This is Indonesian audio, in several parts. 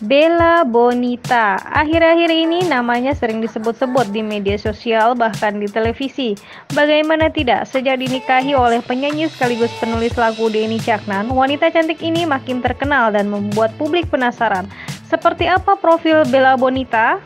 Bella Bonita. Akhir-akhir ini namanya sering disebut-sebut di media sosial bahkan di televisi. Bagaimana tidak, sejak dinikahi oleh penyanyi sekaligus penulis lagu Denny Caknan, wanita cantik ini makin terkenal dan membuat publik penasaran. Seperti apa profil Bella Bonita?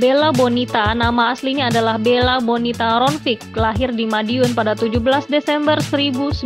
Bella Bonita, nama aslinya adalah Bella Bonita Ronvik, lahir di Madiun pada 17 Desember 1998.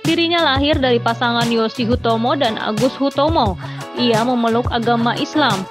Dirinya lahir dari pasangan Yosi Hutomo dan Agus Hutomo. Ia memeluk agama Islam.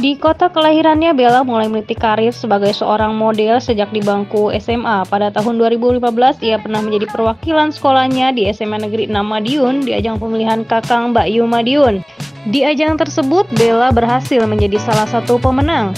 Di kota kelahirannya, Bella mulai meniti karir sebagai seorang model sejak di bangku SMA. Pada tahun 2015, ia pernah menjadi perwakilan sekolahnya di SMA Negeri 6 Madiun di ajang pemilihan Kakang Mbak Yu Madiun. Di ajang tersebut, Bella berhasil menjadi salah satu pemenang.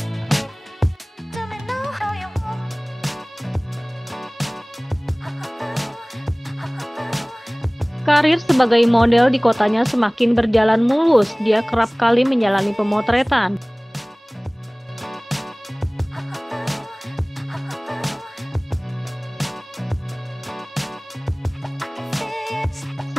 Karir sebagai model di kotanya semakin berjalan mulus. Dia kerap kali menjalani pemotretan.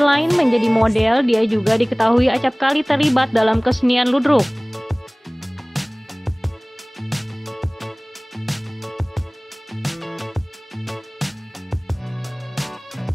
Selain menjadi model, dia juga diketahui acap kali terlibat dalam kesenian ludruk.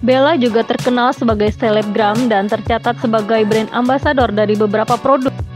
Bella juga terkenal sebagai selebgram dan tercatat sebagai brand ambassador dari beberapa produk.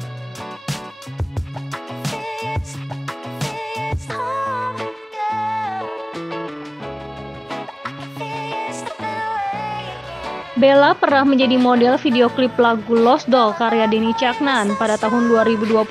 Bella pernah menjadi model video klip lagu Lost Doll karya Denny Caknan pada tahun 2020.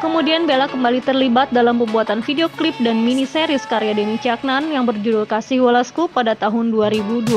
Kemudian Bella kembali terlibat dalam pembuatan video klip dan mini series karya Denny Caknan yang berjudul Kasih Walasku pada tahun 2022.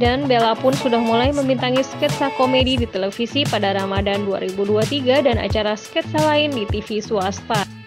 Dan Bella pun sudah mulai membintangi sketsa komedi di televisi pada Ramadan 2023 dan acara sketsa lain di TV swasta.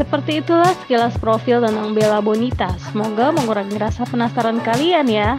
Seperti itulah sekilas profil tentang Bella Bonita. Semoga mengurangi rasa penasaran kalian ya.